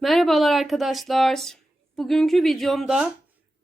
Merhabalar arkadaşlar. Bugünkü videomda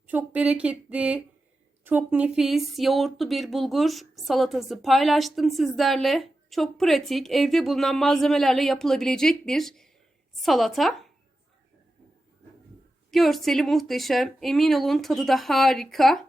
çok bereketli, çok nefis, yoğurtlu bir bulgur salatası paylaştım sizlerle. Çok pratik, evde bulunan malzemelerle yapılabilecek bir salata. Görseli muhteşem. Emin olun tadı da harika.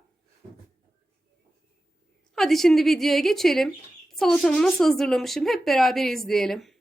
Hadi şimdi videoya geçelim. Salatamı nasıl hazırlamışım hep beraber izleyelim.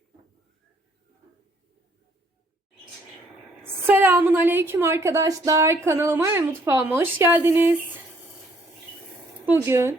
Selamun aleyküm arkadaşlar. Kanalıma ve mutfağıma hoş geldiniz. Bugün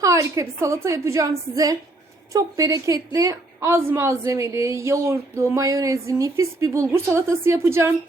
harika bir salata yapacağım size. Çok bereketli, az malzemeli, yoğurtlu, mayonezli, nefis bir bulgur salatası yapacağım.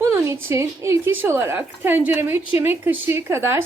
Bunun için ilk iş olarak tencereme 3 yemek kaşığı kadar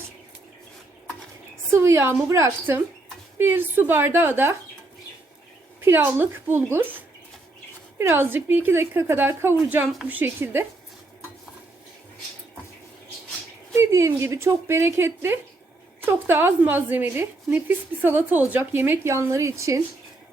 sıvı yağımı bıraktım. Bir su bardağı da pilavlık bulgur. Birazcık bir iki dakika kadar kavuracağım bu şekilde. Dediğim gibi çok bereketli, çok da az malzemeli, nefis bir salata olacak yemek yanları için.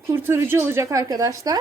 Kurtarıcı olacak arkadaşlar.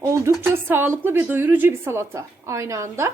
Oldukça sağlıklı ve doyurucu bir salata aynı anda.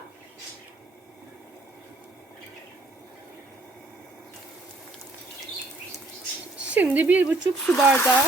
Şimdi bir buçuk su bardağı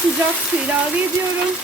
sıcak su ilave ediyorum.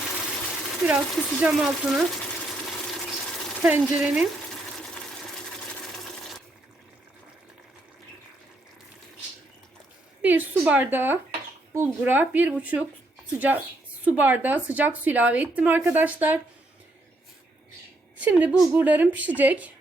Biraz kısacağım altını tencerenin. Bir su bardağı bulgura bir buçuk sıcak su bardağı sıcak su ilave ettim arkadaşlar. Şimdi bulgurlarım pişecek.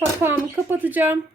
Kapağımı kapatacağım.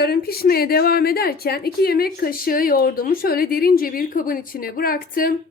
Bulgurların pişmeye devam ederken 2 yemek kaşığı yoğurdumu şöyle derince bir kabın içine bıraktım.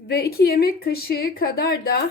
Ve 2 yemek kaşığı kadar da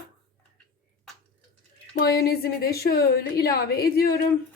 mayonezimi de şöyle ilave ediyorum.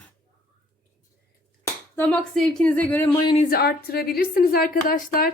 Damak zevkinize göre mayonezi arttırabilirsiniz arkadaşlar.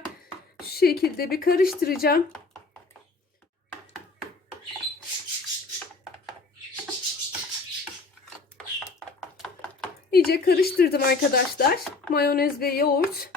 Şu şekilde bir karıştıracağım. İyice karıştırdım arkadaşlar. Mayonez ve yoğurt.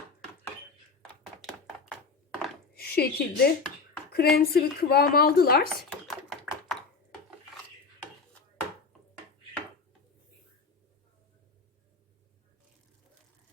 Şu şekilde kremsi bir kıvam aldılar.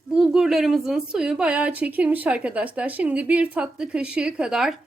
Bulgurlarımızın suyu bayağı çekilmiş arkadaşlar. Şimdi bir tatlı kaşığı kadar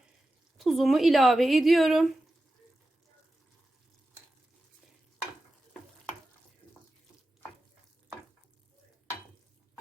tuzumu ilave ediyorum.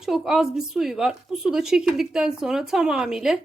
Çok az bir suyu var. Bu su da çekildikten sonra tamamıyla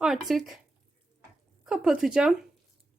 artık kapatacağım.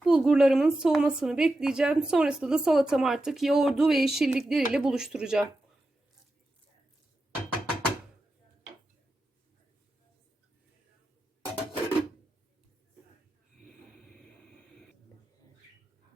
Bulgurlarımın soğumasını bekleyeceğim. Sonrasında da salatamı artık yoğurdu ve yeşillikleriyle buluşturacağım.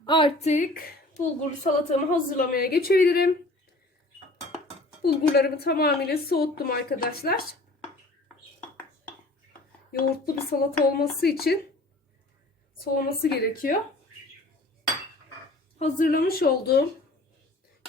Artık bulgur salatamı hazırlamaya geçebilirim. Bulgurlarımı tamamıyla soğuttum arkadaşlar. Yoğurtlu bir salata olması için soğuması gerekiyor. Hazırlamış olduğum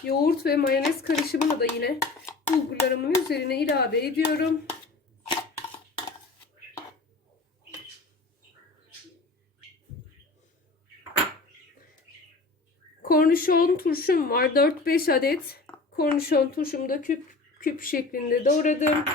yoğurt ve mayonez karışımını da yine bulgurlarımın üzerine ilave ediyorum. Kornişon turşum var. 4-5 adet kornişon turşumu küp küp şeklinde doğradım.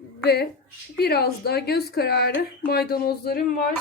Ve biraz da göz kararı maydanozlarım var.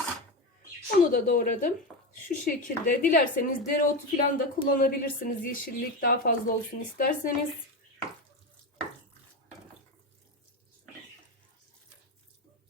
Onu da doğradım. Şu şekilde. Dilerseniz dereotu falan da kullanabilirsiniz. Yeşillik daha fazla olsun isterseniz.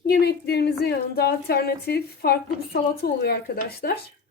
Yemeklerimizin yanında alternatif farklı bir salata oluyor arkadaşlar.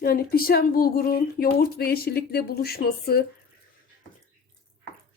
Yani pişen bulgurun yoğurt ve yeşillikle buluşması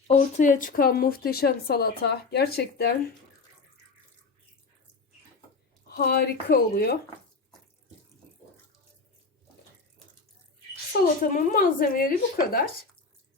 ortaya çıkan muhteşem salata gerçekten harika oluyor. Salatamın malzemeleri bu kadar.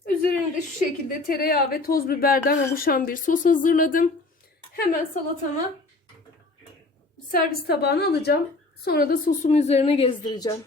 Üzerine de şu şekilde tereyağı ve toz biberden oluşan bir sos hazırladım. Hemen salatama servis tabağına alacağım. Sonra da sosumu üzerine gezdireceğim.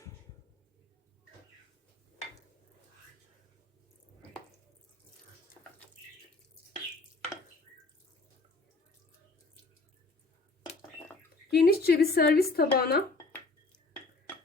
Genişçe bir servis tabağına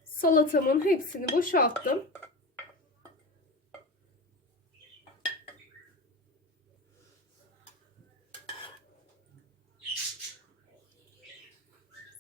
salatamın hepsini boşalttım.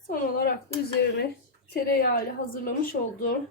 Son olarak üzerine tereyağıyla hazırlamış olduğum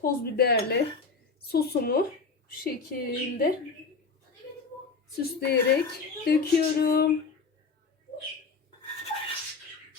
toz biberle sosumu bu şekilde süsleyerek döküyorum.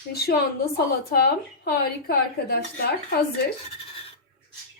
Ve şu anda salatam harika arkadaşlar. Hazır.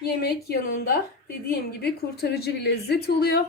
Yemek yanında dediğim gibi kurtarıcı bir lezzet oluyor.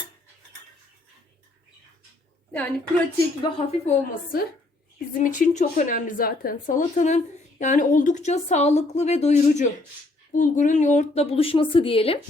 Yani pratik ve hafif olması bizim için çok önemli zaten. Salatanın yani oldukça sağlıklı ve doyurucu. Bulgurun yoğurtla buluşması diyelim.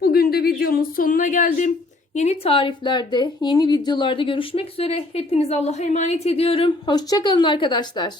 Bugün de videomun sonuna geldim. Yeni tariflerde, yeni videolarda görüşmek üzere. Hepinizi Allah'a emanet ediyorum. Hoşçakalın arkadaşlar.